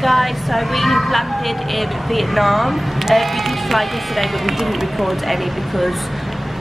guys, so we have landed in Vietnam. Uh, we did fly yesterday but we didn't record any because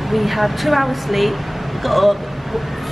we had two hours sleep, got up,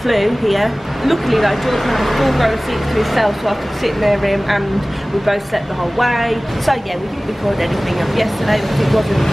flew here. Luckily though, Jordan had a full row seats to himself so I could sit near him and we both slept the whole way. So yeah, we didn't record anything of yesterday because it wasn't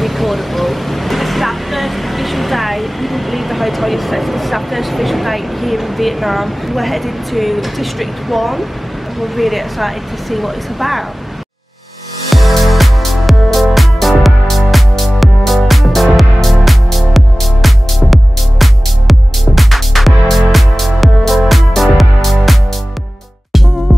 recordable. This is our first official day. We didn't leave the hotel yesterday, so this is our first official day here in Vietnam. We're heading to District 1 we're really excited to see what it's about.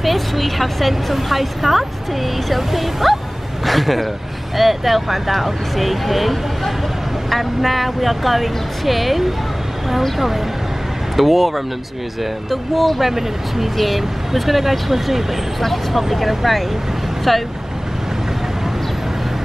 Office. We have sent some postcards to some people. uh, they'll find out obviously who. And now we are going to, where are we going? the War Remnants Museum. The War Remnants Museum. We was going to go to a zoo but it looks like it's probably going to rain. So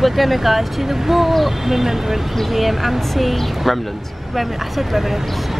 we're going to go to the War Remembrance Museum and see, Remnant. Remnant, I said Remnants,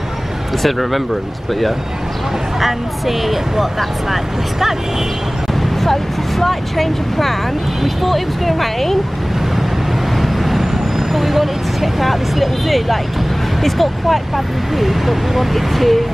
It said Remembrance, but yeah. and see what that's like. Let's go. So it's a slight change of plan. We thought it was going to rain, but we wanted to check out this little zoo. Like, it's got quite bad reviews, but we wanted to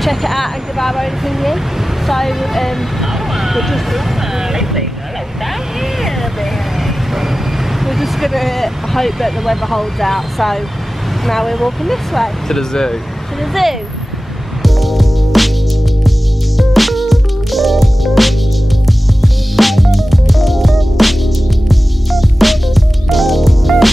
check it out and give our own opinion. So um, we're just we're just gonna hope that the weather holds out. So now we're walking this way To the zoo. The zoo.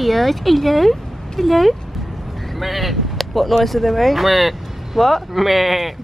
Happy to see us? Hello? Hello? Meh. What noise do they make? Meh. What? Meh.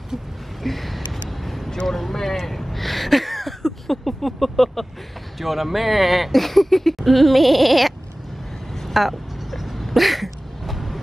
Jordan meh. Jordan meh. Meh. Oh.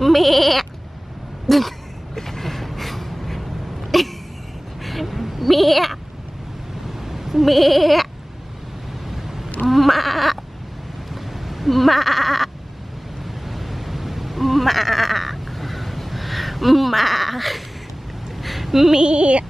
Meh. Meh. Meh. Ma. Ma. Ma. Ma. Me.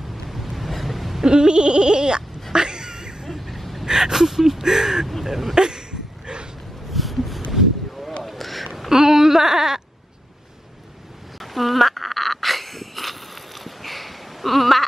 Me. Ma. Ma. Ma.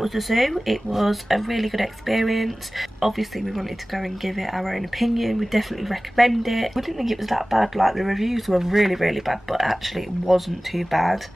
Was the zoo. It was a really good experience. Obviously we wanted to go and give it our own opinion. We definitely recommend it. We didn't think it was that bad, like the reviews were really, really bad, but actually it wasn't too bad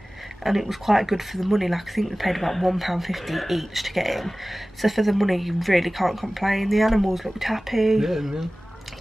and it was quite good for the money like I think we paid about £1.50 each to get in so for the money you really can't complain the animals looked happy Yeah.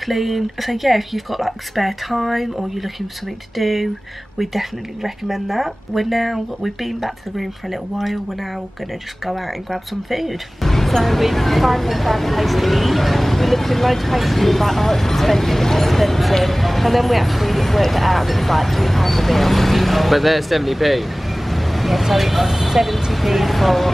Clean. So yeah if you've got like spare time or you're looking for something to do we definitely recommend that. We're now we've been back to the room for a little while. We're now gonna just go out and grab some food. So we've finally found a place to eat. We looked in loads of places and we were like oh it's expensive it's expensive. And then we actually worked it out and it was like two pounds a meal But they're 70p. yeah, so it's 70p for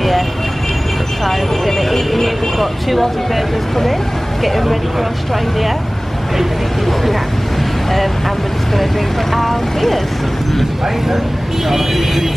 beer. So we're going to eat in here. We've got two Aussie burgers coming, getting ready for Australia. Um, and we're just going to drink our beers.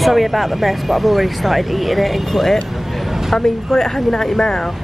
Sorry about the mess, but I've already started eating it and cut it. I mean, got it hanging out your mouth.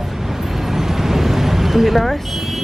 Is it nice?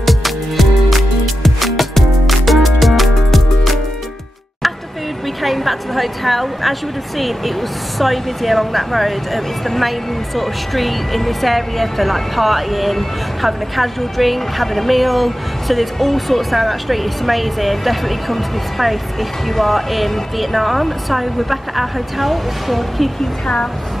Hotel. As you would have seen, it was so busy along that road. Um, it's the main sort of street in this area for like partying, having a casual drink, having a meal. So there's all sorts down that street. It's amazing. Definitely come to this place if you are in Vietnam. So we're back at our hotel. It's called Kiki's House.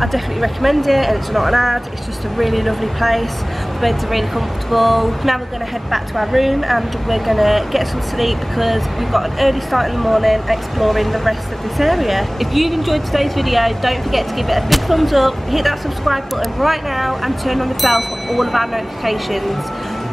I definitely recommend it and it's not an ad, it's just a really lovely place. Beds are really comfortable. Now we're going to head back to our room and we're going to get some sleep because we've got an early start in the morning exploring the rest of this area. If you've enjoyed today's video, don't forget to give it a big thumbs up, hit that subscribe button right now and turn on the bell for all of our notifications.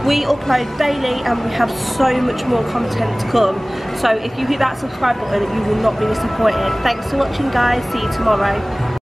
We upload daily and we have so much more content to come. So if you hit that subscribe button, you will not be disappointed. Thanks for watching guys, see you tomorrow.